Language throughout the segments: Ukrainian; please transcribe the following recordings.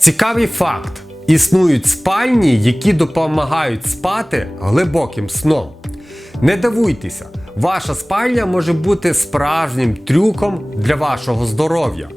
Цікавий факт: існують спальні, які допомагають спати глибоким сном. Не дивуйтеся, ваша спальня може бути справжнім трюком для вашого здоров'я.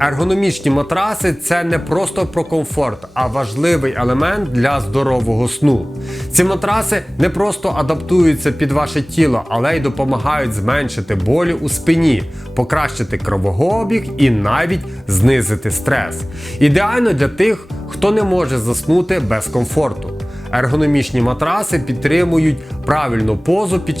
Ергономічні матраси це не просто про комфорт, а важливий елемент для здорового сну. Ці матраси не просто адаптуються під ваше тіло, але й допомагають зменшити болі у спині, покращити кровообіг і навіть знизити стрес. Ідеально для тих, хто не може заснути без комфорту. Ергономічні матраси підтримують правильну позу під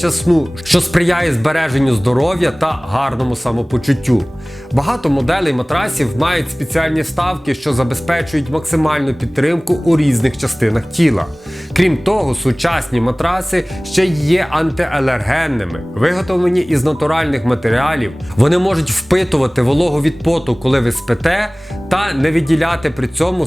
час сну, що сприяє збереженню здоров'я та гарному самопочуттю. Багато моделей матрасів мають спеціальні вставки, що забезпечують максимальну підтримку у різних частинах тіла. Крім того, сучасні матраси ще є антиалергенними, виготовлені із натуральних матеріалів. Вони можуть впитувати вологу від поту, коли ви спите, та не виділяти при цьому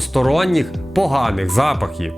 сторонніх поганих запахів.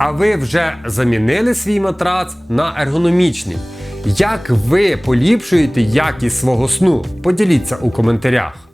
А ви вже замінили свій матрац на ергономічний. Як ви поліпшуєте якість свого сну? Поділіться у коментарях.